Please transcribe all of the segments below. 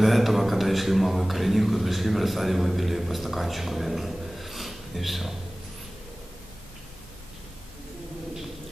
до этого, когда шли Малую Корениху, зашли в рассаде, выпили по стаканчику вина. И все.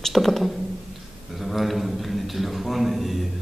Что потом? Забрали мобильный телефон и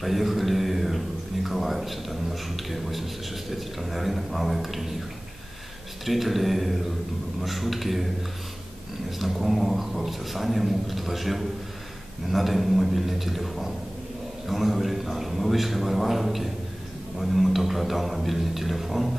поехали в Николаев, сюда на маршрутке 86 на рынок Малая Корениха. Встретили в маршрутке знакомого хлопца. Саня ему предложил, не надо ему мобильный телефон. И он говорит, надо. Мы вышли в Варваровке, он ему только отдал мобильный телефон.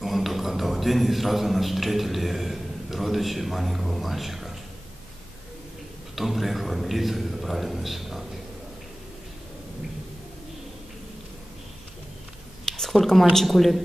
Он только отдал деньги, и сразу нас встретили родичи маленького мальчика. Потом приехала милиция и забрали нас сюда. Сколько мальчику лет?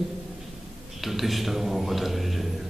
2002 года рождения.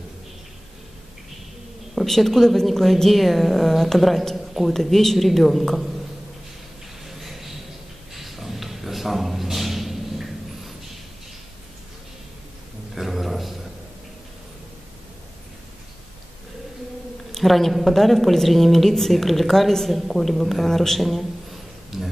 Вообще откуда возникла идея э, отобрать какую-то вещь у ребенка? Сам, я сам не знаю. Ранее попадали в поле зрения милиции, привлекались за какое-либо правонарушение? Нет.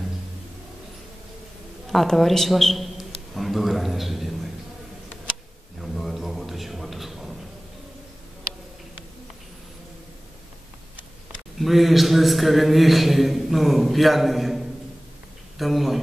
А, товарищ ваш? Он был ранее судимый. У него было два года чего-то склонно. Мы шли с Коронихи, ну, пьяные, домой.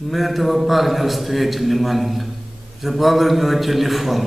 Мы этого парня встретили маленького. Забрали у него телефон.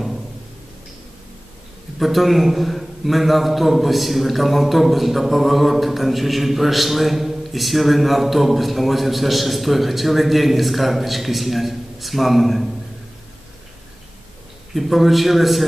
И потом мы на автобус сели, там автобус до поворота, там чуть-чуть прошли, и сели на автобус на 86-й. Хотели деньги с карточки снять, с маминой. І получилось,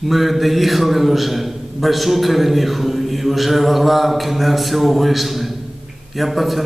ми доїхали вже в Большу Корениху і вже в Орлавки на СО вийшли. Я пацан,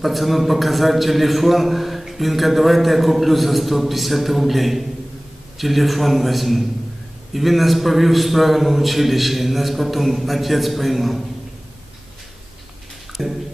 пацану показав телефон, він каже, давайте я куплю за 150 рублей. Телефон возьму. І він нас повів в сторону училища, і нас потім отець поймав.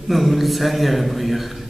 Ну, милиционеры приехали.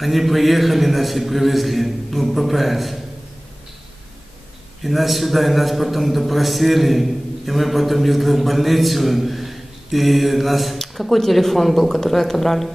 Они приехали, нас и привезли, ну, ППС. И нас сюда, и нас потом допросили, и мы потом ездили в больницу, и нас, Какой телефон был, который отобрали?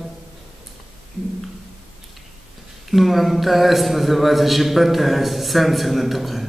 ну, МТС называется, ЖПТС, сенсорный такой.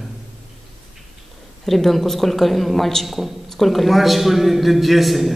Ребенку сколько, ну, мальчику? Сколько? Мальчику лет лет 10,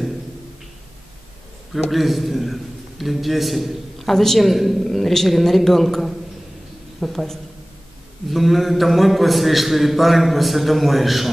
приблизительно, лет 10. А зачем решили на ребенка напасть? Ну, мы домой после шли, и парень после домой шел.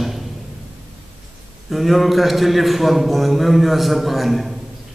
И у него в руках телефон был, и мы у него забрали.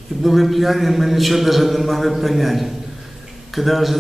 И были пьяные, мы ничего даже не могли понять. Когда, уже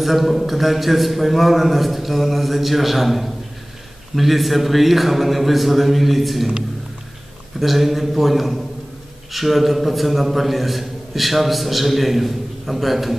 когда отец поймал нас, тогда нас задержали. Милиция приехала, они вызвали милицию. Я даже не понял, что я до пацана полез. И сейчас сожалею об этом.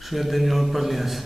Что я до него полез.